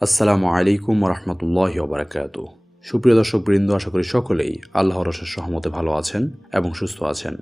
আসসালামু আলাইকুম রহমতুল্লাহ ওবরাকাত সুপ্রিয় দর্শক বৃন্দ আশা করি সকলেই আল্লাহর রসের সহমতে ভালো আছেন এবং সুস্থ আছেন।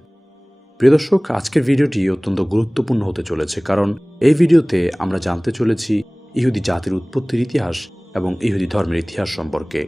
প্রিয় দর্শক, আজকের ভিডিওটি অত্যন্ত গুরুত্বপূর্ণ হতে চলেছে কারণ এই ভিডিওতে আমরা জানতে চলেছি ইহুদি জাতির উৎপত্তির ইতিহাস এবং ইহুদি ধর্মের ইতিহাস সম্পর্কে।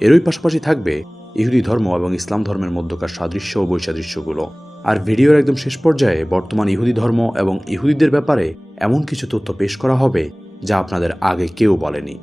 এরই পাশাপাশি থাকবে ইহুদি ধর্ম এবং ইসলাম ধর্মের মধ্যকার সাদৃশ্য ও বৈসাদৃশ্যগুলো। আর ভিডিওর একদম শেষ পর্যায়ে বর্তমান ইহুদি ধর্ম এবং ইহুদিদের ব্যাপারে এমন কিছু তথ্য পেশ করা হবে যা আপনাদের আগে কেউ বলেনি।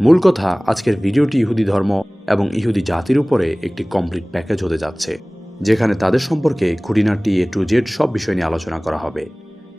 মূল কথা, আজকের ভিডিওটি ইহুদি ধর্ম এবং ইহুদি জাতির উপরে একটি কমপ্লিট প্যাকেজ হতে যাচ্ছে, যেখানে তাদের সম্পর্কে খুঁটিনাটি এ টু জেড সব বিষয় নিয়ে আলোচনা করা হবে।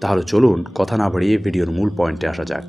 তাহলে চলুন কথা না বাড়িয়ে ভিডিওর মূল পয়েন্টে আসা যাক।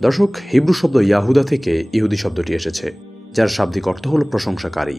দর্শক, হিব্রু শব্দ ইয়াহুদা থেকে ইহুদি শব্দটি এসেছে, যার শাব্দিক অর্থ হল প্রশংসাকারী।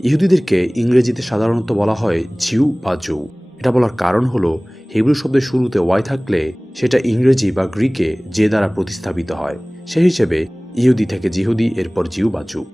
ইহুদিদেরকে ইংরেজিতে সাধারণত বলা হয় জিউ বা জু এটা বলার কারণ হলো হিব্রু শব্দের শুরুতে ওয়াই থাকলে সেটা ইংরেজি বা গ্রিকে যে দ্বারা প্রতিস্থাপিত হয় সেই হিসেবে ইহুদি থেকে জিহুদি, এরপর জিউ বা জু।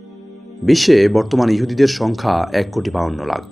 বিশ্বে বর্তমান ইহুদিদের সংখ্যা এক কোটি বাউন্ন লাখ।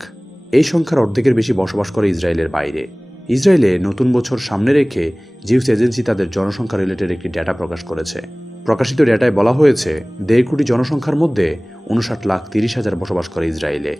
এই সংখ্যার অর্ধেকের বেশি বসবাস করে ইসরায়েলের বাইরে। ইসরায়েলে নতুন বছর সামনে রেখে জিউস এজেন্সি তাদের জনসংখ্যা রিলেটেড একটি ডেটা প্রকাশ করেছে। প্রকাশিত ডেটায় বলা হয়েছে, দেড় কোটি জনসংখ্যার মধ্যে উনষাট লাখ তিরিশ হাজার বসবাস করে ইসরায়েলে।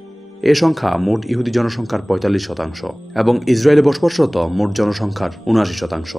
এ সংখ্যা মোট ইহুদি জনসংখ্যার পঁয়তাল্লিশ শতাংশ এবং ইসরায়েলে বসবাসরত মোট জনসংখ্যার উনআশি শতাংশ।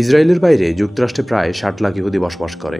ইসরায়েলের বাইরে যুক্তরাষ্ট্রে প্রায় ষাট লাখ ইহুদি বসবাস করে।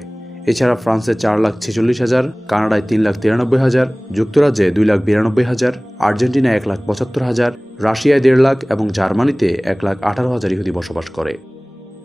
এছাড়া ফ্রান্সে চার লাখ ছেচল্লিশ হাজার, কানাডায় তিন লাখ তিরানব্বই হাজার, যুক্তরাজ্যে দুই লাখ বিরানব্বই হাজার, আর্জেন্টিনায় এক লাখ পঁচাত্তর হাজার, রাশিয়ায় দেড় লাখ এবং জার্মানিতে এক লাখ আঠারো হাজার ইহুদি বসবাস করে।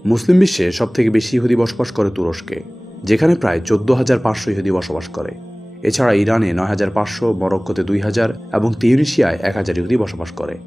মুসলিম বিশ্বে সবথেকে বেশি ইহুদি বসবাস করে তুরস্কে, যেখানে প্রায় চোদ্দ হাজার পাঁচশো ইহুদি বসবাস করে। এছাড়া ইরানে নয় হাজার পাঁচশো, মরক্কোতে দুই হাজার এবং তিউনিশিয়ায় এক হাজার ইহুদি বসবাস করে।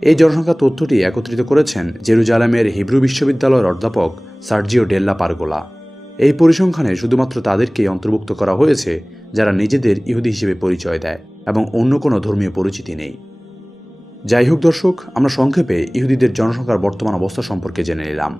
এই জনসংখ্যা তথ্যটি একত্রিত করেছেন জেরুজালামের হিব্রু বিশ্ববিদ্যালয়ের অধ্যাপক সার্জিও ডেল্লা পারগোলা। এই পরিসংখ্যানে শুধুমাত্র তাদেরকেই অন্তর্ভুক্ত করা হয়েছে যারা নিজেদের ইহুদি হিসেবে পরিচয় দেয় এবং অন্য কোনো ধর্মীয় পরিচিতি নেই। যাই হোক দর্শক, আমরা সংক্ষেপে ইহুদিদের জনসংখ্যার বর্তমান অবস্থা সম্পর্কে জেনে নিলাম।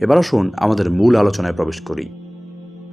এবার আসুন আমাদের মূল আলোচনায় প্রবেশ করি।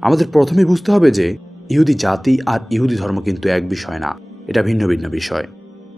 আমাদের প্রথমে বুঝতে হবে যে ইহুদি জাতি আর ইহুদি ধর্ম কিন্তু এক বিষয় না, এটা ভিন্ন ভিন্ন বিষয়।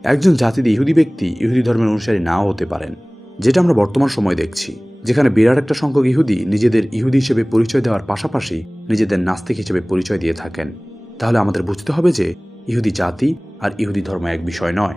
একজন জাতিতে ইহুদি ব্যক্তি ইহুদি ধর্মের অনুসারী নাও হতে পারেন, যেটা আমরা বর্তমান সময় দেখছি, যেখানে বিরাট একটা সংখ্যক ইহুদি নিজেদের ইহুদি হিসেবে পরিচয় দেওয়ার পাশাপাশি নিজেদের নাস্তিক হিসেবে পরিচয় দিয়ে থাকেন। তাহলে আমাদের বুঝতে হবে যে ইহুদি জাতি আর ইহুদি ধর্ম এক বিষয় নয়।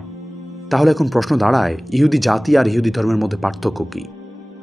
তাহলে এখন প্রশ্ন দাঁড়ায়, ইহুদি জাতি আর ইহুদি ধর্মের মধ্যে পার্থক্য কী?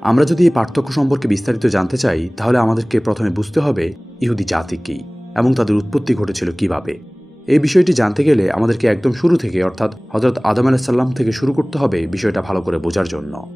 আমরা যদি এই পার্থক্য সম্পর্কে বিস্তারিত জানতে চাই, তাহলে আমাদেরকে প্রথমে বুঝতে হবে ইহুদি জাতি কী। এবং তাদের উৎপত্তি ঘটেছিল কীভাবে। এই বিষয়টি জানতে গেলে আমাদেরকে একদম শুরু থেকে, অর্থাৎ হজরত আদম আলাহিসাল্লাম থেকে শুরু করতে হবে বিষয়টা ভালো করে বোঝার জন্য।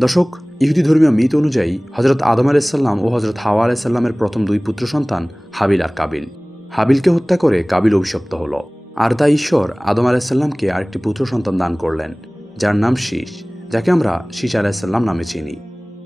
দর্শক, ইহুদি ধর্মীয় মিত অনুযায়ী হজরত আদম আলাইসাল্লাম ও হজরত হাওয়া আলাইসাল্লামের প্রথম দুই পুত্র সন্তান হাবিল আর কাবিল। হাবিলকে হত্যা করে কাবিল অভিশপ্ত হল। আর তা ঈশ্বর আদম আলাইসাল্লামকে আরেকটি পুত্র সন্তান দান করলেন, যার নাম শীষ, যাকে আমরা শীষ আলাইসাল্লাম নামে চিনি।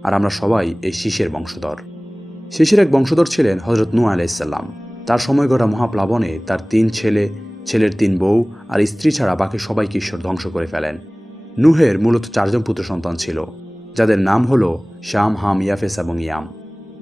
আর আমরা সবাই এই শীষের বংশধর। শীষের এক বংশধর ছিলেন হজরত নু আলাইসাল্লাম তার সময় গড়া মহাপ্লাবনে তার তিন ছেলে, ছেলের তিন বউ আর স্ত্রী ছাড়া বাকি সবাইকে ঈশ্বর ধ্বংস করে ফেলেন। নুহের মূলত চারজন পুত্র সন্তান ছিল, যাদের নাম হল শাম হাম, ইয়াফেস এবং ইয়াম।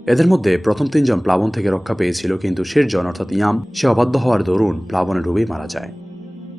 এদের মধ্যে প্রথম তিনজন প্লাবন থেকে রক্ষা পেয়েছিল, কিন্তু শেষজন, অর্থাৎ ইয়াম, সে অবাধ্য হওয়ার দরুন প্লাবনে ডুবেই মারা যায়।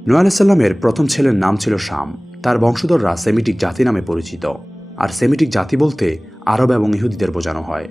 নূহ আলাইসাল্লামের প্রথম ছেলের নাম ছিল শাম। তার বংশধররা সেমিটিক জাতি নামে পরিচিত। আর সেমিটিক জাতি বলতে আরব এবং ইহুদিদের বোঝানো হয়।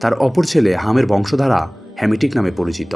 তার অপর ছেলে হামের বংশধারা হ্যামিটিক নামে পরিচিত,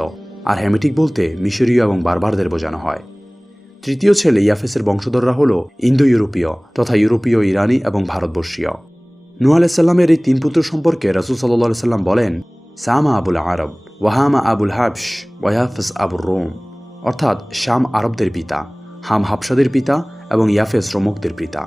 আর হ্যামিটিক বলতে মিশরীয় এবং বারবারদের বোঝানো হয়। তৃতীয় ছেলে ইয়াফেসের বংশধররা হল ইন্দো ইউরোপীয় তথা ইউরোপীয়, ইরানি এবং ভারতবর্ষীয়। নূ আলাইসাল্লামের এই তিন পুত্র সম্পর্কে রাসুল সাল্লাহ সাল্লাম বলেন, সামা আবুল আরব, ওয়াহামা আবুল হাবস ওয়াহাফেস আবুর রোম। অর্থাৎ শাম আরবদের পিতা, হাম হাবসাদের পিতা এবং ইয়াফেস রোমকদের পিতা।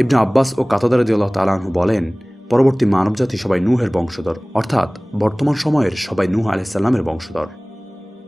ইবনে আব্বাস ও কাতাদারদি আল্লাহ তালাহু বলেন পরবর্তী মানবজাতি সবাই নূহের বংশধর, অর্থাৎ বর্তমান সময়ের সবাই নূহ আলাইসাল্লামের বংশধর।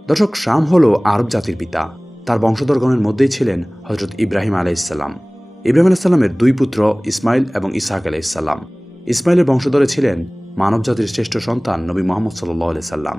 দর্শক, শাম হল আরব জাতির পিতা। তার বংশধরগণের মধ্যেই ছিলেন হজরত ইব্রাহিম আলাইসাল্লাম ইব্রাহিম আলাইসাল্লামের দুই পুত্র ইসমাইল এবং ইসাহাক আলাইসাল্লাম ইসমাইলের বংশধরে ছিলেন মানবজাতির শ্রেষ্ঠ সন্তান নবী মোহাম্মদ সাল্লাহ আলাইসাল্লাম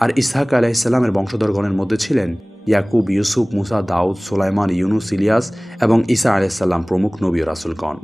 আর ইসাহাক আলাইসাল্লামের বংশধরগণের মধ্যে ছিলেন ইয়াকুব, ইউসুফ, মুসা, দাউদ, সোলাইমান, ইউনুস, ইলিয়াস এবং ইসা আলাইসাল্লাম প্রমুখ নবী রাসুলগণ।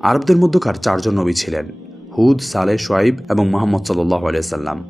আরবদের মধ্যকার চারজন নবী ছিলেন, হুদ সালে সোয়াইব এবং মোহাম্মদ সাল্লাহ আলাইসাল্লাম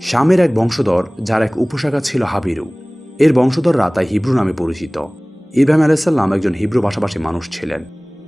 শামের এক বংশধর, যার এক উপশাখা ছিল হাবিরু। এর বংশধররা তাই হিব্রু নামে পরিচিত। ইব্রাহিম আলাইসাল্লাম একজন হিব্রু ভাষাভাষী মানুষ ছিলেন।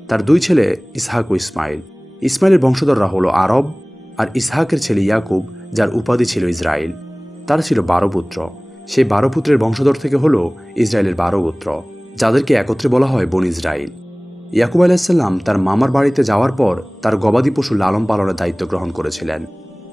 তার দুই ছেলে, ইসহাক ও ইসমাইল। ইসমাইলের বংশধররা হলো আরব আর ইসহাকের ছেলে ইয়াকুব, যার উপাধি ছিল ইসরায়েল তারা ছিল বারো পুত্র। সেই বারো পুত্রের বংশধর থেকে হল ইসরায়েলের বারো গোত্র, যাদেরকে একত্রে বলা হয় বন ইসরায়েল ইয়াকুব আলাহিসাল্লাম তার মামার বাড়িতে যাওয়ার পর তার গবাদি পশু লালন পালনের দায়িত্ব গ্রহণ করেছিলেন।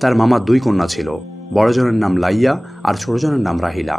তার মামার দুই কন্যা ছিল বড়জনের নাম লাইয়া আর ছোটজনের নাম রাহিলা।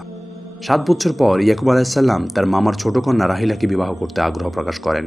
সাত বছর পর ইয়াকুব আলাহিসাল্লাম তার মামার ছোট কন্যা রাহিলাকে বিবাহ করতে আগ্রহ প্রকাশ করেন।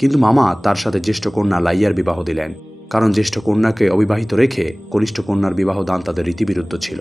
কিন্তু মামা তার সাথে জ্যেষ্ঠ কন্যা লাইয়ার বিবাহ দিলেন, কারণ জ্যেষ্ঠ কন্যাকে অবিবাহিত রেখে কনিষ্ঠ কন্যার বিবাহ দান তাদের রীতিবিরুদ্ধ ছিল।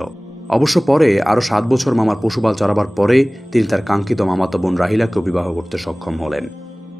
অবশ্য পরে আরও সাত বছর মামার পশুপাল চড়াবার পরে তিনি তার কাঙ্ক্ষিত মামাতো বোন রাহিলাকেও বিবাহ করতে সক্ষম হলেন।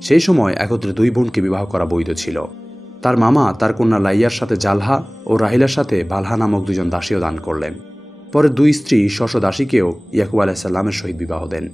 সেই সময় একত্রে দুই বোনকে বিবাহ করা বৈধ ছিল। তার মামা, তার কন্যা লাইয়ার সাথে জালহা ও রাহিলার সাথে বালহা নামক দুজন দাসীও দান করলেন। পরে দুই স্ত্রী শশ দাসীকেও ইয়াকুব আলাহিসাল্লামের সহিত বিবাহ দেন।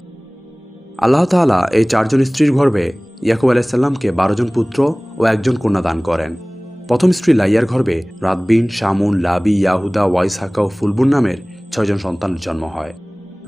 আল্লাহ তাআলা এই চারজন স্ত্রীর গর্ভে ইয়াকুব আলাহিসাল্লামকে বারোজন পুত্র ও একজন কন্যা দান করেন। প্রথম স্ত্রী লাইয়ার গর্ভে রাতবিন, শামুন, লাবি, ইয়াহুদা, ওয়াইসহাকা ও ফুলবুন নামের ছয়জন সন্তানের জন্ম হয়।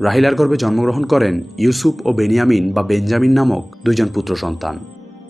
রাহিলার গর্ভে জন্মগ্রহণ করেন ইউসুফ ও বেনিয়ামিন বা বেঞ্জামিন নামক দুইজন পুত্র সন্তান।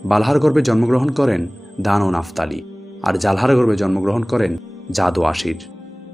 বালহার গর্ভে জন্মগ্রহণ করেন দান ও নাফতালি, আর জালহার গর্ভে জন্মগ্রহণ করেন জাদ ও আশির।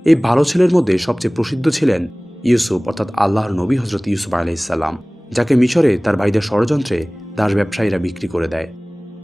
এই বারো ছেলের মধ্যে সবচেয়ে প্রসিদ্ধ ছিলেন ইউসুফ, অর্থাৎ আল্লাহর নবী হজরত ইউসুফ আলাইসাল্লাম যাকে মিশরে তার ভাইদের ষড়যন্ত্রে দাস ব্যবসায়ীরা বিক্রি করে দেয়।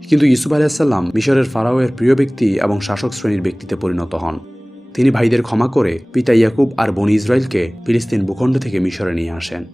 কিন্তু ইউসুফ আলাইসাল্লাম মিশরের ফারাওয়ের প্রিয় ব্যক্তি এবং শাসক শ্রেণির ব্যক্তিতে পরিণত হন। তিনি ভাইদের ক্ষমা করে পিতা ইয়াকুব আর বনি ইসরায়েলকে ফিলিস্তিন ভূখণ্ড থেকে মিশরে নিয়ে আসেন।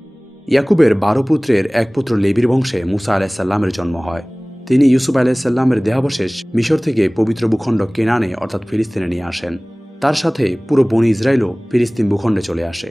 ইয়াকুবের বারো পুত্রের এক পুত্র লেবির বংশে মুসা আলাহিসাল্লামের জন্ম হয়। তিনি ইউসুফ আলাহিসাল্লামের দেহাবশেষ মিশর থেকে পবিত্র ভূখণ্ড কেনানে, অর্থাৎ ফিলিস্তিনে নিয়ে আসেন। তার সাথে পুরো বনি ইসরায়েলও ফিলিস্তিন ভূখণ্ডে চলে আসে।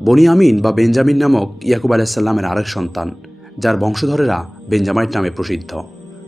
বনি আমিন বা বেঞ্জামিন নামক ইয়াকুব আলাহিসাল্লামের আরেক সন্তান, যার বংশধরেরা বেঞ্জামাইট নামে প্রসিদ্ধ।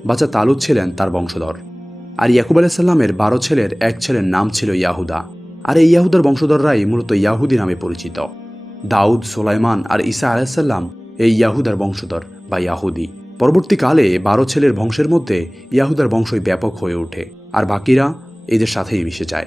বাচ্চা তালুদ ছিলেন তার বংশধর। আর ইয়াকুব আলাহিসাল্লামের বারো ছেলের এক ছেলের নাম ছিল ইয়াহুদা। আর এই ইয়াহুদার বংশধররাই মূলত ইয়াহুদি নামে পরিচিত। দাউদ, সোলাইমান আর ঈসা আলাহিসাল্লাম এই ইয়াহুদার বংশধর বা ইয়াহুদি। পরবর্তীকালে বারো ছেলের বংশের মধ্যে ইয়াহুদার বংশই ব্যাপক হয়ে ওঠে আর বাকিরা এদের সাথেই মিশে যায়।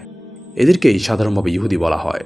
এদেরকেই সাধারণভাবে ইহুদি বলা হয়।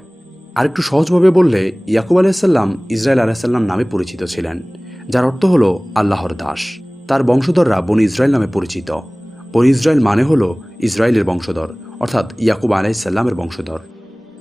আর একটু সহজভাবে বললে, ইয়াকুব আলাহিসাল্লাম ইসরায়েল আলাহিসাল্লাম নামে পরিচিত ছিলেন, যার অর্থ হল আল্লাহর দাস। তার বংশধররা বনি ইসরায়েল নামে পরিচিত। বনি ইসরায়েল মানে হল ইসরায়েলের বংশধর, অর্থাৎ ইয়াকুব আলাইসাল্লামের বংশধর।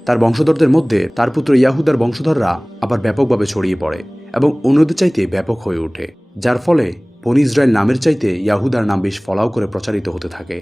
তার বংশধরদের মধ্যে তার পুত্র ইয়াহুদার বংশধররা আবার ব্যাপকভাবে ছড়িয়ে পড়ে এবং অন্যদের চাইতে ব্যাপক হয়ে ওঠে, যার ফলে বনি ইসরায়েল নামের চাইতে ইয়াহুদার নাম বেশ ফলাও করে প্রচারিত হতে থাকে।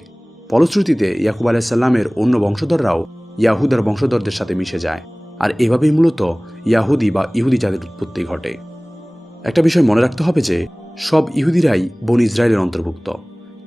ফলশ্রুতিতে ইয়াকুব আলাইসাল্লামের অন্য বংশধররাও ইয়াহুদার বংশধরদের সাথে মিশে যায়, আর এভাবেই মূলত ইয়াহুদি বা ইহুদি জাতির উৎপত্তি ঘটে। একটা বিষয় মনে রাখতে হবে যে, সব ইহুদিরাই বন ইসরায়েলের অন্তর্ভুক্ত।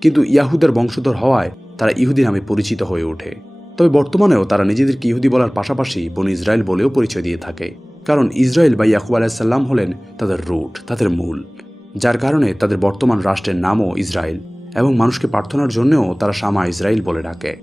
কিন্তু ইয়াহুদের বংশধর হওয়ায় তারা ইহুদি নামে পরিচিত হয়ে ওঠে। তবে বর্তমানেও তারা নিজেদেরকে ইহুদি বলার পাশাপাশি বন ইসরায়েল বলেও পরিচয় দিয়ে থাকে। কারণ ইসরায়েল বা ইয়াকুব আলাহিসাল্লাম হলেন তাদের রুট, তাদের মূল। যার কারণে তাদের বর্তমান রাষ্ট্রের নামও ইসরায়েল এবং মানুষকে প্রার্থনার জন্যও তারা শামা ইসরায়েল বলে ডাকে।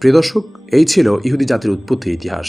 প্রিয়দর্শক এই ছিল ইহুদি জাতির উৎপত্তির ইতিহাস।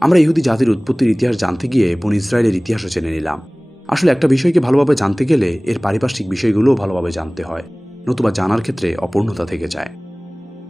আমরা ইহুদি জাতির উৎপত্তির ইতিহাস জানতে গিয়ে বন ইসরায়েলের ইতিহাসও জেনে নিলাম। আসলে একটা বিষয়কে ভালোভাবে জানতে গেলে এর পারিপার্শ্বিক বিষয়গুলোও ভালোভাবে জানতে হয়। নতুবা জানার ক্ষেত্রে অপূর্ণতা থেকে যায়।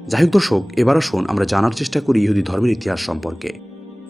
যাই হোক দর্শক, এবার আসুন আমরা জানার চেষ্টা করি ইহুদি ধর্মের ইতিহাস সম্পর্কে।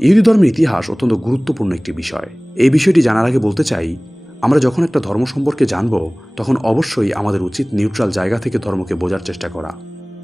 ইহুদি ধর্মের ইতিহাস অত্যন্ত গুরুত্বপূর্ণ একটি বিষয়। এই বিষয়টি জানার আগে বলতে চাই, আমরা যখন একটা ধর্ম সম্পর্কে জানব, তখন অবশ্যই আমাদের উচিত নিউট্রাল জায়গা থেকে ধর্মকে বোঝার চেষ্টা করা।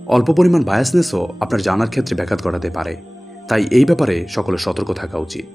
অল্প পরিমাণ বায়াসনেসও আপনার জানার ক্ষেত্রে ব্যাঘাত ঘটাতে পারে। তাই এই ব্যাপারে সকলে সতর্ক থাকা উচিত।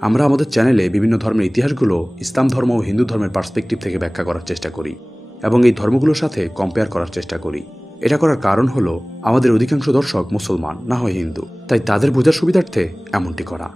আমরা আমাদের চ্যানেলে বিভিন্ন ধর্মের ইতিহাসগুলো ইসলাম ধর্ম ও হিন্দু ধর্মের পার্সপেক্টিভ থেকে ব্যাখ্যা করার চেষ্টা করি। এবং এই ধর্মগুলোর সাথে কম্পেয়ার করার চেষ্টা করি। এটা করার কারণ হলো, আমাদের অধিকাংশ দর্শক মুসলমান, না হয় হিন্দু। তাই তাদের বোঝার সুবিধার্থে এমনটি করা।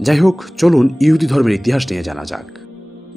যাই হোক, চলুন ইহুদি ধর্মের ইতিহাস নিয়ে জানা যাক।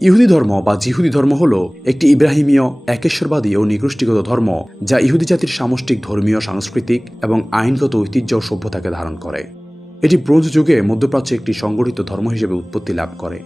ইহুদি ধর্ম বা জিহুদি ধর্ম হল একটি ইব্রাহিমীয়, একেশ্বরবাদী ও নিগোষ্ঠীগত ধর্ম যা ইহুদি জাতির সামষ্টিক ধর্মীয়, সাংস্কৃতিক এবং আইনগত ঐতিহ্য ও সভ্যতাকে ধারণ করে। এটি ব্রোঞ্জ যুগে মধ্যপ্রাচ্যে একটি সংগঠিত ধর্ম হিসেবে উৎপত্তি লাভ করে।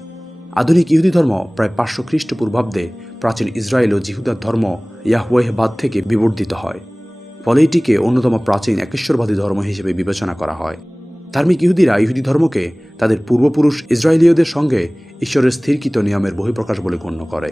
আধুনিক ইহুদি ধর্ম প্রায় পাঁচশো খ্রিস্টপূর্বাব্দে প্রাচীন ইসরায়েল ও জিহুদার ধর্ম ইয়াহওয়েহবাদ থেকে বিবর্ধিত হয়। ফলে এটিকে অন্যতম প্রাচীন একেশ্বরবাদী ধর্ম হিসেবে বিবেচনা করা হয়। ধার্মিক ইহুদিরা ইহুদি ধর্মকে তাদের পূর্বপুরুষ ইসরায়েলীয়দের সঙ্গে ঈশ্বরের স্থিরকৃত নিয়মের বহিঃপ্রকাশ বলে গণ্য করে।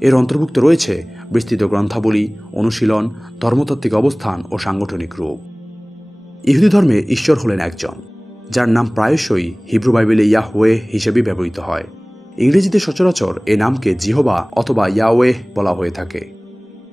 এর অন্তর্ভুক্ত রয়েছে বিস্তৃত গ্রন্থাবলী, অনুশীলন, ধর্মতাত্ত্বিক অবস্থান ও সাংগঠনিক রূপ। ইহুদি ধর্মে ঈশ্বর হলেন একজন, যার নাম প্রায়শই হিব্রু বাইবেলে ইয়াহওয়ে হিসেবে ব্যবহৃত হয়। ইংরেজিতে সচরাচর এ নামকে জিহবা অথবা ইয়াওয়ে বলা হয়ে থাকে।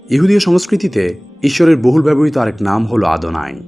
ইহুদীয় সংস্কৃতিতে ঈশ্বরের বহুল ব্যবহৃত আরেক নাম হল আদনাই,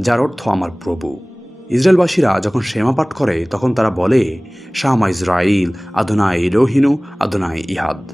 যার অর্থ আমার প্রভু। ইসরায়েলবাসীরা যখন শেমা পাঠ করে, তখন তারা বলে শামা ইসরাইল আদনায় ইলোহিনু আদনায় ইহাদ।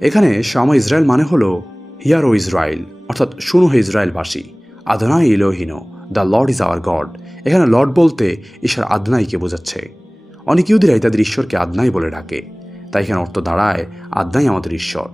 এখানে শামা ইসরায়েল মানে হলো, হিয়ার ও ইসরায়েল অর্থাৎ শুনো হে ইসরায়েলবাসী, আদনাই ইলোহিনো the Lord is our God. এখানে লর্ড বলতে ঈশ্বর আদনাইকে বোঝাচ্ছে। অনেক ইহুদিরাই তাদের ঈশ্বরকে আদনাই বলে ডাকে। তাই এখানে অর্থ দাঁড়ায়, আদনাই আমাদের ঈশ্বর।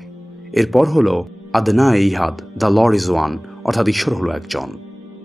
এরপর হল আদনা ইহাদ, দ্য লর্ড ইজ ওয়ান, অর্থাৎ ঈশ্বর হলো একজন।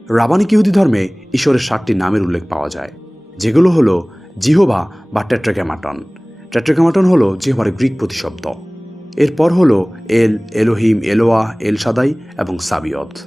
রাবানিক ইহুদি ধর্মে ঈশ্বরের ষাটটি নামের উল্লেখ পাওয়া যায়। যেগুলো হলো জিহোবা বা টেট্রাগ্যামাটন। টেট্রাগ্যামাটন হলো জিহোবার গ্রিক প্রতিশব্দ। এরপর হলো এল, এলোহিম, এলোয়া এল সাদাই এবং সাবিয়ত।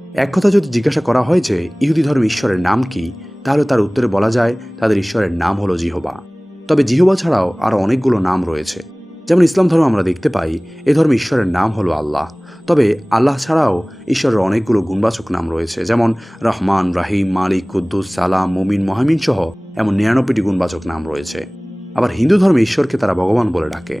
এক কথা যদি জিজ্ঞাসা করা হয় যে ইহুদি ধর্মে ঈশ্বরের নাম কি তাহলে তার উত্তরে বলা যায়, তাদের ঈশ্বরের নাম হলো জিহবা। তবে জিহবা ছাড়াও আরও অনেকগুলো নাম রয়েছে। যেমন ইসলাম ধর্ম আমরা দেখতে পাই, এ ধর্মে ঈশ্বরের নাম হলো আল্লাহ। তবে আল্লাহ ছাড়াও ঈশ্বরের অনেকগুলো গুণবাচক নাম রয়েছে, যেমন রহমান, রাহিম, মালিক, কুদ্দুস, সালাম, মুমিন, মহামিন সহ এমন নিরানব্বইটি গুণবাচক নাম রয়েছে। আবার হিন্দু ধর্মে ঈশ্বরকে তারা ভগবান বলে ডাকে।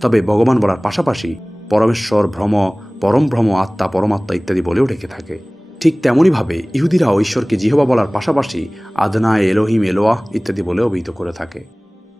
তবে ভগবান বলার পাশাপাশি পরমেশ্বর, ভ্রম, পরম ভ্রম, আত্মা, পরমাত্মা ইত্যাদি বলেও ডেকে থাকে। ঠিক তেমনইভাবে ইহুদিরাও ঈশ্বরকে জিহবা বলার পাশাপাশি আদনা এলোহিম এলোয়া ইত্যাদি বলে অভিহিত করে থাকে।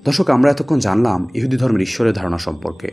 দর্শক, আমরা এতক্ষণ জানলাম ইহুদি ধর্মের ঈশ্বরের ধারণা সম্পর্কে।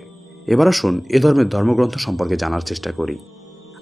এবার আসুন এ ধর্মের ধর্মগ্রন্থ সম্পর্কে জানার চেষ্টা করি।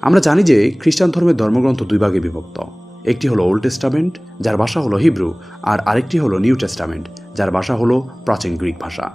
আমরা জানি যে খ্রিস্টান ধর্মের ধর্মগ্রন্থ দুই ভাগে বিভক্ত। একটি হলো ওল্ড টেস্টামেন্ট যার ভাষা হলো হিব্রু আর আরেকটি হলো নিউ টেস্টামেন্ট যার ভাষা হলো প্রাচীন গ্রিক ভাষা।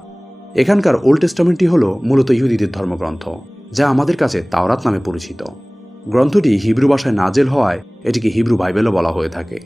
এখানকার ওল্ড টেস্টামেন্টটি হলো মূলত ইহুদিদের ধর্মগ্রন্থ, যা আমাদের কাছে তাওরাত নামে পরিচিত। গ্রন্থটি হিব্রু ভাষায় নাজেল হওয়ায় এটিকে হিব্রু বাইবেলও বলা হয়ে থাকে।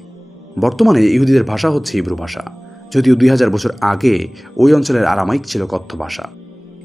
বর্তমানে ইহুদিদের ভাষা হচ্ছে হিব্রু ভাষা, যদিও দুই হাজার বছর আগে ওই অঞ্চলের আরামাইক ছিল কথ্য ভাষা।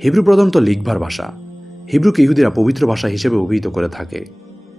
হিব্রু প্রধানত লিখবার ভাষা। হিব্রুকে ইহুদিরা পবিত্র ভাষা হিসেবে অভিহিত করে থাকে।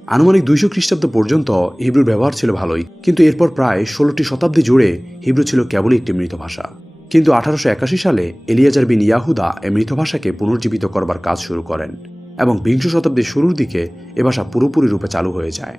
আনুমানিক দুইশো খ্রিস্টাব্দ পর্যন্ত হিব্রুর ব্যবহার ছিল ভালোই, কিন্তু এরপর প্রায় ষোলোটি শতাব্দী জুড়ে হিব্রু ছিল কেবলই একটি মৃত ভাষা। কিন্তু আঠারোশো একাশি সালে এলিয়াজার বিন ইয়াহুদা এ মৃত ভাষাকে পুনর্জীবিত করবার কাজ শুরু করেন। এবং বিংশ শতাব্দীর শুরুর দিকে এ ভাষা পুরোপুরি রূপে চালু হয়ে যায়।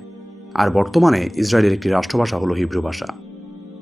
আর বর্তমানে ইসরায়েলের একটি রাষ্ট্রভাষা হলো হিব্রু ভাষা।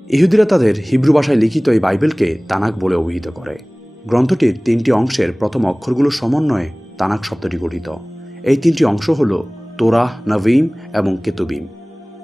ইহুদিরা তাদের হিব্রু ভাষায় লিখিত এই বাইবেলকে তানাক বলে অভিহিত করে। গ্রন্থটির তিনটি অংশের প্রথম অক্ষরগুলোর সমন্বয়ে তানাক শব্দটি গঠিত। এই তিনটি অংশ হল তোরাহ, নভীম এবং কেতুবিম।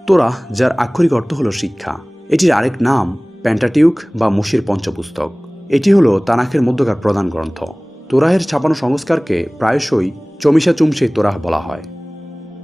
তোরাহ, যার আক্ষরিক অর্থ হল শিক্ষা। এটির আরেক নাম প্যান্টাটিউক বা মুশির পঞ্চপুস্তক। এটি হলো তানাকের মধ্যকার প্রধান গ্রন্থ। তোরাহের ছাপানো সংস্কারকে প্রায়শই চমিষা চুমসে তোরাহ বলা হয়।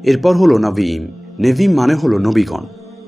এরপর হলো নভীম নেভিম মানে হলো নবীগণ।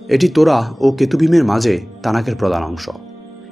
এটি তোরাহ ও কেতুভীমের মাঝে তানাকের প্রধান অংশ।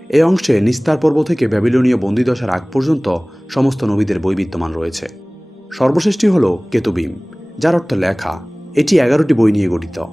এই অংশে নিস্তার পর্ব থেকে ব্যাবিলনীয় বন্দিদশার আগ পর্যন্ত সমস্ত নবীদের বই বিদ্যমান রয়েছে। সর্বশেষটি হল কেতুবিম, যার অর্থ লেখা। এটি এগারোটি বই নিয়ে গঠিত।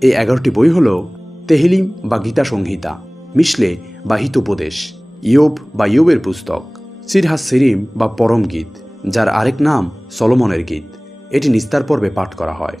এই এগারোটি বই হল তেহিলিম বা গীতা সংহিতা, মিশলে বা হিতোপদেশ, ইয়োব বা ইয়োবের পুস্তক সিরহাস সিরিম বা পরম গীত, যার আরেক নাম সলোমনের গীত। এটি নিস্তার পর্বে পাঠ করা হয়।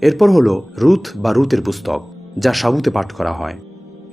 এরপর হলো রুথ বা রুথের পুস্তক, যা সাবুতে পাঠ করা হয়।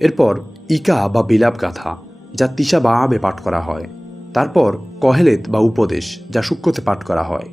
এরপর ইকা বা বিলাপ গাথা, যা তিসা বা আবে পাঠ করা হয়। তারপর কহেলেত বা উপদেশ, যা সূক্ষ্মতে পাঠ করা হয়।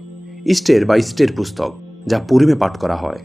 ইস্টের বা ইস্টের পুস্তক, যা পুরিমে পাঠ করা হয়।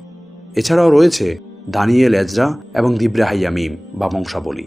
এছাড়াও রয়েছে দানিয়েল এজরা এবং দিব্রাহাইয়া মিম বা বংশাবলী।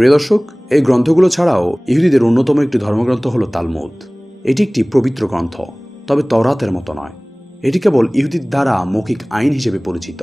প্রিয় দর্শক, এই গ্রন্থগুলো ছাড়াও ইহুদিদের অন্যতম একটি ধর্মগ্রন্থ হল তালমুদ। এটি একটি পবিত্র গ্রন্থ, তবে তরাতের মতো নয়। এটি কেবল ইহুদির দ্বারা মৌখিক আইন হিসেবে পরিচিত।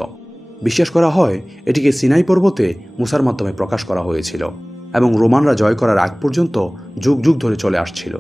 বিশ্বাস করা হয়, এটিকে সিনাই পর্বতে মুসার মাধ্যমে প্রকাশ করা হয়েছিল এবং রোমানরা জয় করার আগ পর্যন্ত যুগ যুগ ধরে চলে আসছিল।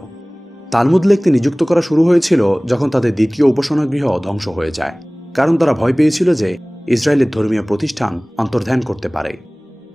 তালমুদ লিখতে নিযুক্ত করা শুরু হয়েছিল যখন তাদের দ্বিতীয় উপাসনা গৃহ ধ্বংস হয়ে যায়, কারণ তারা ভয় পেয়েছিল যে ইসরায়েলের ধর্মীয় প্রতিষ্ঠান অন্তর্ধান করতে পারে।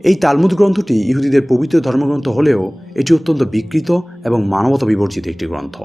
এই তালমুদ গ্রন্থটি ইহুদিদের পবিত্র ধর্মগ্রন্থ হলেও এটি অত্যন্ত বিকৃত এবং মানবতা বিবর্জিত একটি গ্রন্থ।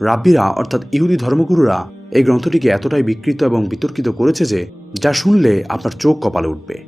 রাব্বিরা, অর্থাৎ ইহুদি ধর্মগুরুরা, এই গ্রন্থটিকে এতটাই বিকৃত এবং বিতর্কিত করেছে যে, যা শুনলে আপনার চোখ কপালে উঠবে।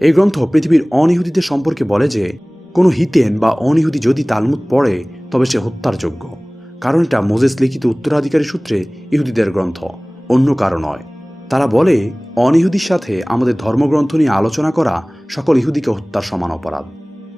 এই গ্রন্থ পৃথিবীর অনিহুদিদের সম্পর্কে বলে যে, কোনো হিতেন বা অনিহুদি যদি তালমুদ পড়ে, তবে সে হত্যার যোগ্য কারণ এটা মোজেস লিখিত উত্তরাধিকারী সূত্রে ইহুদিদের গ্রন্থ, অন্য কারও নয়। তারা বলে, অনিহুদির সাথে আমাদের ধর্মগ্রন্থ নিয়ে আলোচনা করা সকল ইহুদিকে হত্যার সমান অপরাধ।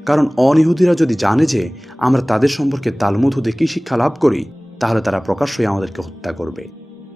কারণ অনিহুদিরা যদি জানে যে আমরা তাদের সম্পর্কে তালমুদ হতে কী শিক্ষা লাভ করি, তাহলে তারা প্রকাশ্যই আমাদেরকে হত্যা করবে।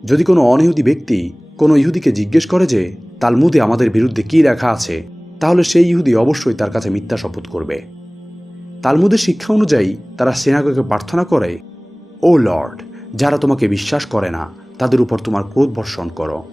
যদি কোনো অনিহুদি ব্যক্তি কোনো ইহুদিকে জিজ্ঞেস করে যে তালমুদে আমাদের বিরুদ্ধে কী লেখা আছে, তাহলে সেই ইহুদি অবশ্যই তার কাছে মিথ্যা শপথ করবে। তালমুদের শিক্ষা অনুযায়ী তারা সেনাগকে প্রার্থনা করে, ও লর্ড, যারা তোমাকে বিশ্বাস করে না, তাদের উপর তোমার ক্রোধ বর্ষণ করো।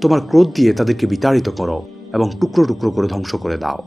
তোমার ক্রোধ দিয়ে তাদেরকে বিতাড়িত করো এবং টুকরো টুকরো করে ধ্বংস করে দাও।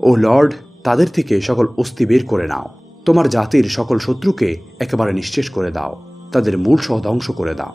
ও লর্ড, তাদের থেকে সকল অস্থি বের করে নাও। তোমার জাতির সকল শত্রুকে একেবারে নিঃশেষ করে দাও। তাদের মূল সহ ধ্বংস করে দাও।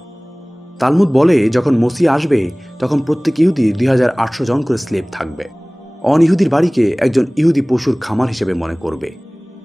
তালমুদ বলে, যখন মসি আসবে, তখন প্রত্যেক ইহুদি দুই হাজার আটশো জন করে স্লেব থাকবে। অন ইহুদির বাড়িকে একজন ইহুদি পশুর খামার হিসেবে মনে করবে।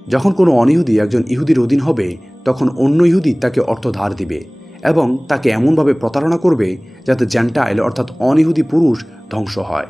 যখন কোনো অনিহুদি একজন ইহুদির অধীন হবে, তখন অন্য ইহুদি তাকে অর্থ ধার দিবে। এবং তাকে এমনভাবে প্রতারণা করবে যাতে জেন্টাইল অর্থাৎ অনিহুদি পুরুষ ধ্বংস হয়।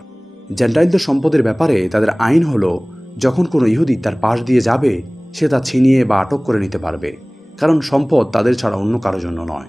জেন্টাইলদের সম্পদের ব্যাপারে তাদের আইন হলো, যখন কোনো ইহুদি তার পাশ দিয়ে যাবে, সে তা ছিনিয়ে বা আটক করে নিতে পারবে, কারণ সম্পদ তাদের ছাড়া অন্য কারোর জন্য নয়।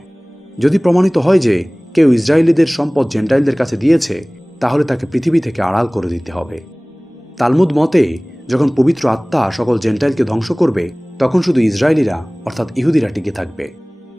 যদি প্রমাণিত হয় যে কেউ ইসরায়েলিদের সম্পদ জেন্টাইলদের কাছে দিয়েছে, তাহলে তাকে পৃথিবী থেকে আড়াল করে দিতে হবে। তালমুদ মতে, যখন পবিত্র আত্মা সকল জেন্টাইলকে ধ্বংস করবে, তখন শুধু ইসরায়েলিরা অর্থাৎ ইহুদিরা টিকে থাকবে।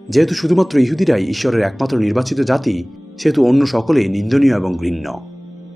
যেহেতু শুধুমাত্র ইহুদিরাই ঈশ্বরের একমাত্র নির্বাচিত জাতি, সেহেতু অন্য সকলেই নিন্দনীয় এবং ঘৃণ্য।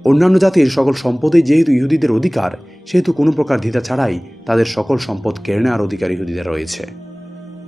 অন্যান্য জাতির সকল সম্পদে যেহেতু ইহুদিদের অধিকার, সেহেতু কোনো প্রকার দ্বিধা ছাড়াই তাদের সকল সম্পদ কেড়ে নেওয়ার অধিকার ইহুদিদের রয়েছে।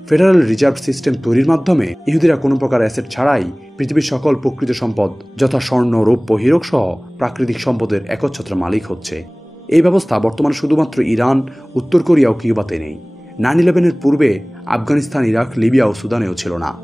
ফেডারেল রিজার্ভ সিস্টেম তৈরির মাধ্যমে ইহুদিরা কোনো প্রকার অ্যাসেট ছাড়াই পৃথিবীর সকল প্রকৃত সম্পদ, যথা স্বর্ণ, রৌপ্য, হীরক সহ প্রাকৃতিক সম্পদের একচ্ছত্র মালিক হচ্ছে। এই ব্যবস্থা বর্তমানে শুধুমাত্র ইরান, উত্তর কোরিয়া ও কিউবাতে নেই। নাইন ইলেভেনের পূর্বে আফগানিস্তান, ইরাক, লিবিয়া ও সুদানেও ছিল না।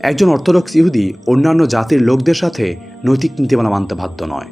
একজন অর্থোডক্স ইহুদি অন্যান্য জাতির লোকদের সাথে নৈতিক নীতিমালা মানতে বাধ্য নয়।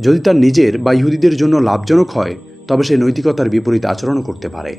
যদি তার নিজের বা ইহুদিদের জন্য লাভজনক হয়, তবে সে নৈতিকতার বিপরীত আচরণও করতে পারে।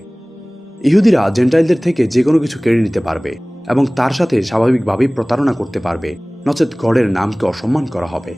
ইহুদিরা জেন্টাইলদের থেকে যে কোনো কিছু কেড়ে নিতে পারবে এবং তার সাথে স্বাভাবিকভাবেই প্রতারণা করতে পারবে, নচেত গডের নামকে অসম্মান করা হবে।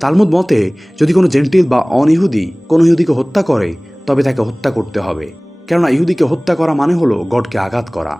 তালমুদ মতে, যদি কোনো জেন্টিল বা অনইহুদি কোনো ইহুদিকে হত্যা করে, তবে তাকে হত্যা করতে হবে। কেননা ইহুদিকে হত্যা করা মানে হলো গডকে আঘাত করা।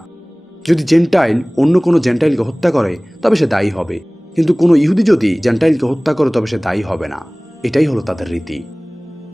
যদি জেন্টাইল অন্য কোনো জেন্টাইলকে হত্যা করে, তবে সে দায়ী হবে। কিন্তু কোনো ইহুদি যদি জেন্টাইলকে হত্যা করে, তবে সে দায়ী হবে না। এটাই হলো তাদের রীতি।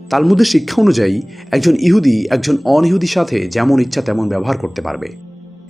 তালমুদের শিক্ষা অনুযায়ী, একজন ইহুদি একজন অনইহুদির সাথে যেমন ইচ্ছা তেমন ব্যবহার করতে পারবে।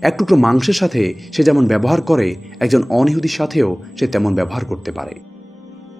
এক টুকরো মাংসের সাথে সে যেমন ব্যবহার করে, একজন অনইহুদির সাথেও সে তেমন ব্যবহার করতে পারে।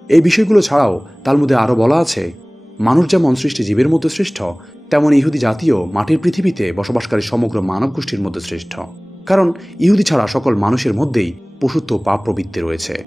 এই বিষয়গুলো ছাড়াও তালমুদে আরও বলা আছে মানুষ যেমন সৃষ্টি জীবের মধ্যে শ্রেষ্ঠ, তেমন ইহুদি জাতীয় মাটির পৃথিবীতে বসবাসকারী সমগ্র মানব গোষ্ঠীর মধ্যে শ্রেষ্ঠ। কারণ ইহুদি ছাড়া সকল মানুষের মধ্যেই পশুত্ব পাপ প্রবৃত্তি রয়েছে।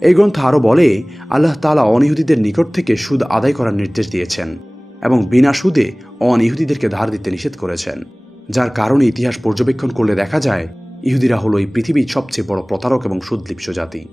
এই গ্রন্থ আরও বলে, আল্লাহ তালা অনিহুদিদের নিকট থেকে সুদ আদায় করার নির্দেশ দিয়েছেন এবং বিনা সুদে অনিহুদিদেরকে ধার দিতে নিষেধ করেছেন। যার কারণে ইতিহাস পর্যবেক্ষণ করলে দেখা যায়, ইহুদিরা হলো এই পৃথিবীর সবচেয়ে বড় প্রতারক এবং সুদলিপ্স জাতি।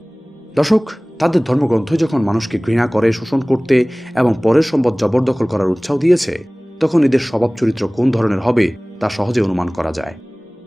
দর্শক, তাদের ধর্মগ্রন্থ যখন মানুষকে ঘৃণা করে, শোষণ করতে এবং পরের সম্পদ জবরদখল করার উৎসাহ দিয়েছে, তখন এদের স্বভাব চরিত্র কোন ধরনের হবে, তা সহজে অনুমান করা যায়।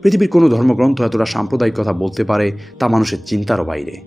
পৃথিবীর কোনো ধর্মগ্রন্থ এতটা সাম্প্রদায়িক কথা বলতে পারে, তা মানুষের চিন্তারও বাইরে।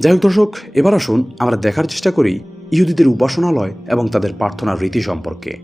যাই হোক দর্শক, এবার আসুন আমরা দেখার চেষ্টা করি ইহুদিদের উপাসনালয় এবং তাদের প্রার্থনার রীতি সম্পর্কে।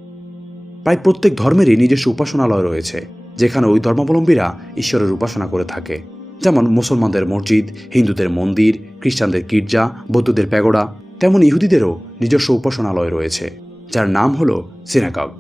প্রায় প্রত্যেক ধর্মেরই নিজস্ব উপাসনালয় রয়েছে, যেখানে ওই ধর্মাবলম্বীরা ঈশ্বরের উপাসনা করে থাকে। যেমন মুসলমানদের মসজিদ, হিন্দুদের মন্দির, খ্রিস্টানদের গির্জা, বৌদ্ধদের প্যাগোডা, তেমন ইহুদিদেরও নিজস্ব উপাসনালয় রয়েছে, যার নাম হল সিনেগগ।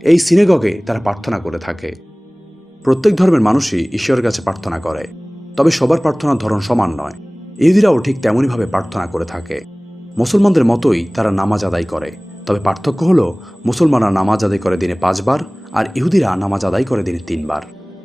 এই সিনেগগে তারা প্রার্থনা করে থাকে। প্রত্যেক ধর্মের মানুষই ঈশ্বরের কাছে প্রার্থনা করে, তবে সবার প্রার্থনার ধরন সমান নয়। ইহুদিরাও ঠিক তেমনইভাবে প্রার্থনা করে থাকে। মুসলমানদের মতোই তারা নামাজ আদায় করে, তবে পার্থক্য হলো মুসলমানরা নামাজ আদায় করে দিনে পাঁচবার আর ইহুদিরা নামাজ আদায় করে দিনে তিনবার।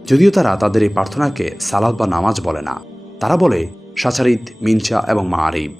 যদিও তারা তাদের এই প্রার্থনাকে সালাদ বা নামাজ বলে না। তারা বলে সাচারিত মিনচা এবং মারিব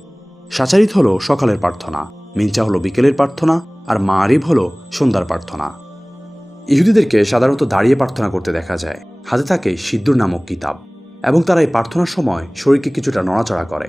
সাচারিত হলো সকালের প্রার্থনা, মিনচা হলো বিকেলের প্রার্থনা, আর মারিব হলো সন্ধ্যার প্রার্থনা। ইহুদিদেরকে সাধারণত দাঁড়িয়ে প্রার্থনা করতে দেখা যায়। হাতে থাকে সিদ্ধুর নামক কিতাব, এবং তারা এই প্রার্থনার সময় শরীরকে কিছুটা নড়াচড়া করে।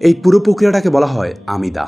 এই পুরো প্রক্রিয়াটাকে বলা হয় আমিদা।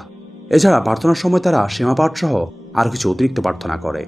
এছাড়া প্রার্থনার সময় তারা সীমাপাঠ সহ আরও কিছু অতিরিক্ত প্রার্থনা করে।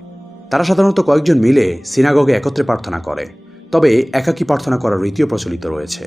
তারা সাধারণত কয়েকজন মিলে সিনাগগে একত্রে প্রার্থনা করে। তবে একাকী প্রার্থনা করার রীতিও প্রচলিত রয়েছে।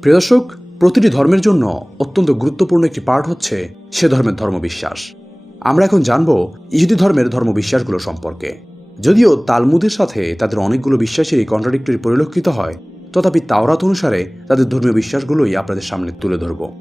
প্রিয় দর্শক, প্রতিটি ধর্মের জন্য অত্যন্ত গুরুত্বপূর্ণ একটি পার্ট হচ্ছে সে ধর্মের ধর্মবিশ্বাস। আমরা এখন জানব ইহুদি ধর্মের ধর্মবিশ্বাসগুলো সম্পর্কে। যদিও তালমুদের সাথে তাদের অনেকগুলো বিশ্বাসেরই কন্ট্রাডিক্টরি পরিলক্ষিত হয়, তথাপি তাওরাত অনুসারে তাদের ধর্মীয় বিশ্বাসগুলোই আপনাদের সামনে তুলে ধরব।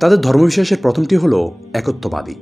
তাদের ধর্মবিশ্বাসের প্রথমটি হল একত্ববাদী।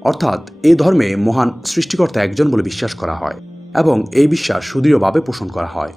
অর্থাৎ এই ধর্মে মহান সৃষ্টিকর্তা একজন বলে বিশ্বাস করা হয় এবং এই বিশ্বাস সুদৃঢ়ভাবে পোষণ করা হয়।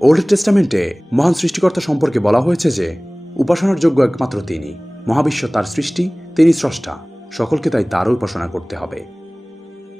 ওল্ড টেস্টামেন্টে মহান সৃষ্টিকর্তা সম্পর্কে বলা হয়েছে যে, উপাসনার যোগ্য একমাত্র তিনি। মহাবিশ্ব তার সৃষ্টি, তিনি স্রষ্টা। সকলকে তাই তারও উপাসনা করতে হবে।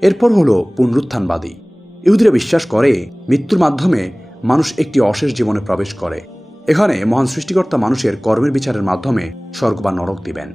এরপর হলো পুনরুত্থানবাদী। ইহুদিরা বিশ্বাস করে, মৃত্যুর মাধ্যমে মানুষ একটি অশেষ জীবনে প্রবেশ করে। এখানে মহান সৃষ্টিকর্তা মানুষের কর্মের বিচারের মাধ্যমে স্বর্গ বা নরক দিবেন।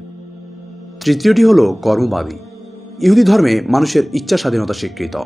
তৃতীয়টি হল কর্মবাদী। ইহুদি ধর্মে মানুষের ইচ্ছা স্বাধীনতা স্বীকৃত।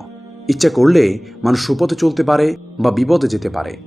ইচ্ছা করলে মানুষ সুপথে চলতে পারে বা বিপদে যেতে পারে।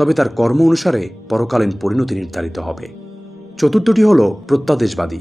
তবে তার কর্ম অনুসারে পরকালীন পরিণতি নির্ধারিত হবে। চতুর্থটি হল প্রত্যাদেশবাদী।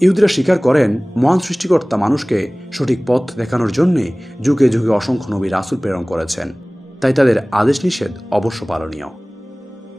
ইহুদিরা স্বীকার করেন, মহান সৃষ্টিকর্তা মানুষকে সঠিক পথ দেখানোর জন্যে যুগে যুগে অসংখ্য নবী রাসুল প্রেরণ করেছেন। তাই তাদের আদেশ নিষেধ অবশ্য পালনীয়।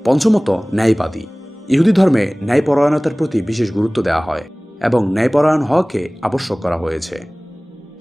পঞ্চমত, ন্যায়বাদী। ইহুদি ধর্মে ন্যায়পরায়ণতার প্রতি বিশেষ গুরুত্ব দেওয়া হয় এবং ন্যায়পরায়ণ হওয়াকে আবশ্যক করা হয়েছে।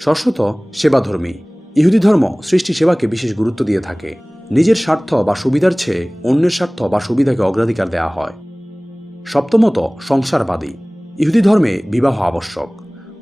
ষষ্ঠত, সেবাধর্মী। ইহুদি ধর্ম সৃষ্টি সেবাকে বিশেষ গুরুত্ব দিয়ে থাকে। নিজের স্বার্থ বা সুবিধার চেয়ে অন্যের স্বার্থ বা সুবিধাকে অগ্রাধিকার দেওয়া হয়। সপ্তমত, সংসারবাদী। ইহুদি ধর্মে বিবাহ আবশ্যক।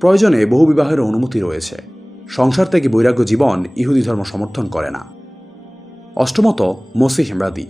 প্রয়োজনে বহু বিবাহের অনুমতি রয়েছে। সংসার থেকে বৈরাগ্য জীবন ইহুদি ধর্ম সমর্থন করে না। অষ্টমত, মসিহবাদী।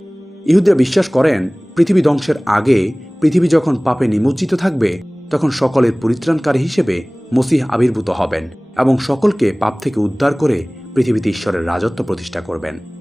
ইহুদিরা বিশ্বাস করেন, পৃথিবী ধ্বংসের আগে পৃথিবী যখন পাপে নিমজ্জিত থাকবে, তখন সকলের পরিত্রাণকারী হিসেবে মসিহ আবির্ভূত হবেন এবং সকলকে পাপ থেকে উদ্ধার করে পৃথিবীতে ঈশ্বরের রাজত্ব প্রতিষ্ঠা করবেন।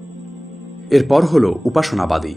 এরপর হল উপাসনাবাদী।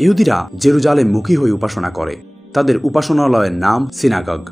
ইহুদিরা জেরুজালেম মুখী হয়ে উপাসনা করে। তাদের উপাসনালয়ের নাম সিনাগগ।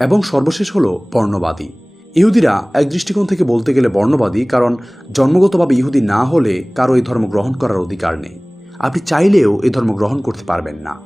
এবং সর্বশেষ হল বর্ণবাদী। ইহুদিরা এক দৃষ্টিকোণ থেকে বলতে গেলে বর্ণবাদী কারণ জন্মগতভাবে ইহুদি না হলে কারও এই ধর্ম গ্রহণ করার অধিকার নেই। আপনি চাইলেও এই ধর্ম গ্রহণ করতে পারবেন না।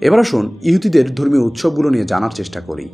এবার আসুন ইহুদিদের ধর্মীয় উৎসবগুলো নিয়ে জানার চেষ্টা করি।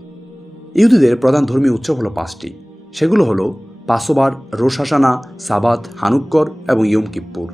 ইহুদিদের প্রধান ধর্মীয় উৎসব হলো পাঁচটি। সেগুলো হলো পাসোবার রোশ হাসানা সাবাত, হানুক্কর এবং ইয়ম কিপ্পুর।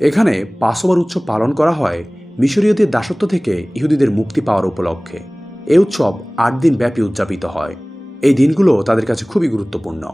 এখানে পাসোবার উৎসব পালন করা হয় মিশরীয়দের দাসত্ব থেকে ইহুদিদের মুক্তি পাওয়ার উপলক্ষে। এই উৎসব আট দিন ব্যাপী উদযাপিত হয়। এই দিনগুলো তাদের কাছে খুবই গুরুত্বপূর্ণ।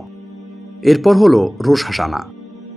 এরপর হলো রোশ হাসানা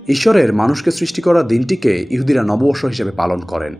ঈশ্বরের মানুষকে সৃষ্টি করার দিনটিকে ইহুদিরা নববর্ষ হিসেবে পালন করেন।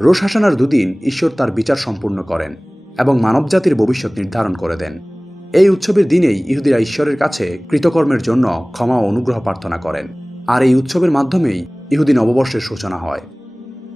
রোশ হাসানার দুদিন ঈশ্বর তার বিচার সম্পূর্ণ করেন এবং মানবজাতির ভবিষ্যৎ নির্ধারণ করে দেন। এই উৎসবের দিনেই ইহুদিরা ঈশ্বরের কাছে কৃতকর্মের জন্য ক্ষমা ও অনুগ্রহ প্রার্থনা করেন। আর এই উৎসবের মাধ্যমেই ইহুদি নববর্ষের সূচনা হয়।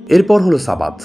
এরপর হলো সাবাত।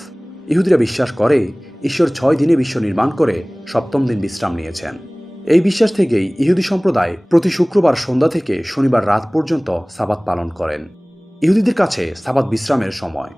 ইহুদিরা বিশ্বাস করে ঈশ্বর ছয় দিনে বিশ্ব নির্মাণ করে সপ্তম দিন বিশ্রাম নিয়েছেন। এই বিশ্বাস থেকেই ইহুদি সম্প্রদায় প্রতি শুক্রবার সন্ধ্যা থেকে শনিবার রাত পর্যন্ত সাবাত পালন করেন। ইহুদিদের কাছে সাবাত বিশ্রামের সময়।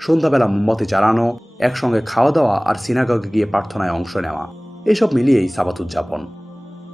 সন্ধ্যাবেলা মোমবাতি জ্বালানো, একসঙ্গে খাওয়া দাওয়া আর সিনাগগে গিয়ে প্রার্থনায় অংশ নেওয়া। এসব মিলিয়েই সাবাত উদযাপন।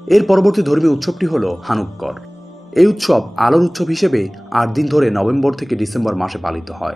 এর পরবর্তী ধর্মীয় উৎসবটি হল হানুক্কর। এই উৎসব আলোর উৎসব হিসেবে আট দিন ধরে নভেম্বর থেকে ডিসেম্বর মাসে পালিত হয়।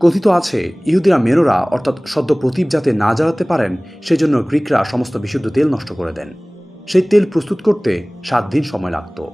কথিত আছে, ইহুদিরা মেনোরা অর্থাৎ সদ্য প্রতীপ যাতে না জ্বালাতে পারেন, সেজন্য গ্রিকরা সমস্ত বিশুদ্ধ তেল নষ্ট করে দেন। সেই তেল প্রস্তুত করতে সাত দিন সময় লাগত।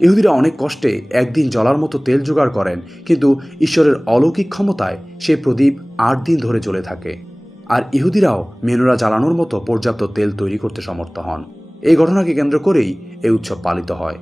ইহুদিরা অনেক কষ্টে একদিন জ্বলার মতো তেল জোগাড় করেন, কিন্তু ঈশ্বরের অলৌকিক ক্ষমতায় সে প্রদীপ আট দিন ধরে চলে থাকে। আর ইহুদিরাও মেনোরা জ্বালানোর মতো পর্যাপ্ত তেল তৈরি করতে সমর্থ হন। এই ঘটনাকে কেন্দ্র করেই এই উৎসব পালিত হয়।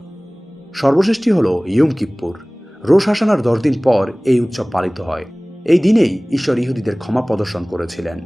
সর্বশেষটি হল ইয়ম কিপ্পুর। রোশ হাসানার দশ দিন পর এই উৎসব পালিত হয়। এই দিনেই ঈশ্বর ইহুদিদের ক্ষমা প্রদর্শন করেছিলেন।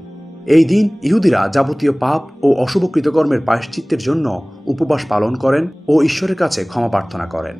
এই দিন ইহুদিরা যাবতীয় পাপ ও অশুভ কৃতকর্মের পায়শ্চিত্তের জন্য উপবাস পালন করেন ও ঈশ্বরের কাছে ক্ষমা প্রার্থনা করেন।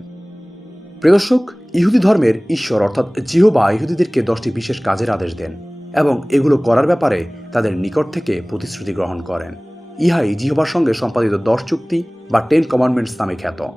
প্রিয়দর্শক ইহুদি ধর্মের ঈশ্বর অর্থাৎ জিহবা ইহুদিদেরকে দশটি বিশেষ কাজের আদেশ দেন এবং এগুলো করার ব্যাপারে তাদের নিকট থেকে প্রতিশ্রুতি গ্রহণ করেন। ইহাই জিহবার সঙ্গে সম্পাদিত দশ চুক্তি বা টেন কমান্ডমেন্টস নামে খ্যাত।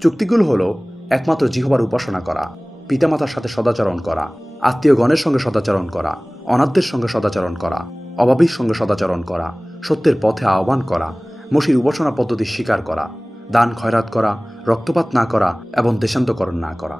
চুক্তিগুলো হলো, একমাত্র জিহবার উপাসনা করা, পিতামাতার সাথে সদাচরণ করা, আত্মীয়গণের সঙ্গে সদাচরণ করা, অনাথদের সঙ্গে সদাচরণ করা, অভাবীর সঙ্গে সদাচরণ করা, সত্যের পথে আহ্বান করা, মসির উপাসনা পদ্ধতি স্বীকার করা, দান খয়রাত করা, রক্তপাত না করা এবং দেশান্তকরণ না করা।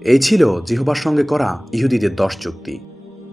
এই ছিল জিহবার সঙ্গে করা ইহুদিদের দশ চুক্তি।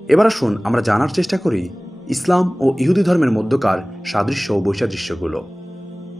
এবার আসুন আমরা জানার চেষ্টা করি ইসলাম ও ইহুদি ধর্মের মধ্যকার সাদৃশ্য ও বৈসাদৃশ্যগুলো।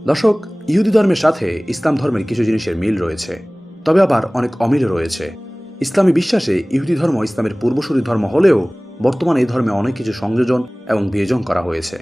দর্শক, ইহুদি ধর্মের সাথে ইসলাম ধর্মের কিছু জিনিসের মিল রয়েছে, তবে আবার অনেক অমিল রয়েছে। ইসলামী বিশ্বাসে ইহুদি ধর্ম ইসলামের পূর্বসূরি ধর্ম হলেও বর্তমানে এই ধর্মে অনেক কিছু সংযোজন এবং বিয়োজন করা হয়েছে।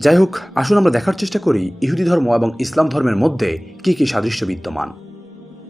যাই হোক, আসুন আমরা দেখার চেষ্টা করি ইহুদি ধর্ম এবং ইসলাম ধর্মের মধ্যে কি কি সাদৃশ্য বিদ্যমান।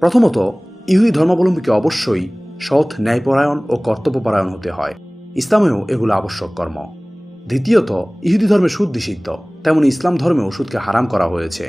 প্রথমত, ইহুদি ধর্মাবলম্বীকে অবশ্যই সৎ ন্যায়পরায়ণ ও কর্তব্যপরায়ণ হতে হয়। ইসলামেও এগুলো আবশ্যক কর্ম। দ্বিতীয়ত, ইহুদি ধর্মে সুদ নিষিদ্ধ। তেমন ইসলাম ধর্মেও সুদকে হারাম করা হয়েছে।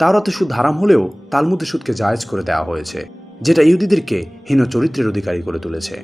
তাওরাতে সুদ হারাম হলেও তালমুদে সুদকে জায়েজ করে দেওয়া হয়েছে, যেটা ইহুদিদেরকে হীন চরিত্রের অধিকারী করে তুলেছে।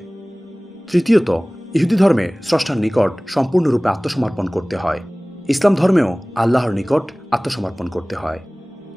তৃতীয়ত, ইহুদি ধর্মে স্রষ্টার নিকট সম্পূর্ণরূপে আত্মসমর্পণ করতে হয়। ইসলাম ধর্মেও আল্লাহর নিকট আত্মসমর্পণ করতে হয়।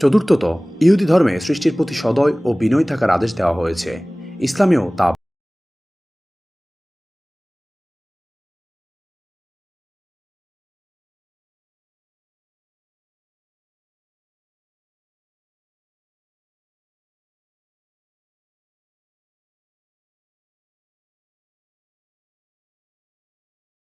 চতুর্থত, ইহুদি ধর্মে সৃষ্টির প্রতি সদয় ও বিনয় থাকার আদেশ দেওয়া হয়েছে। ইসলামেও তা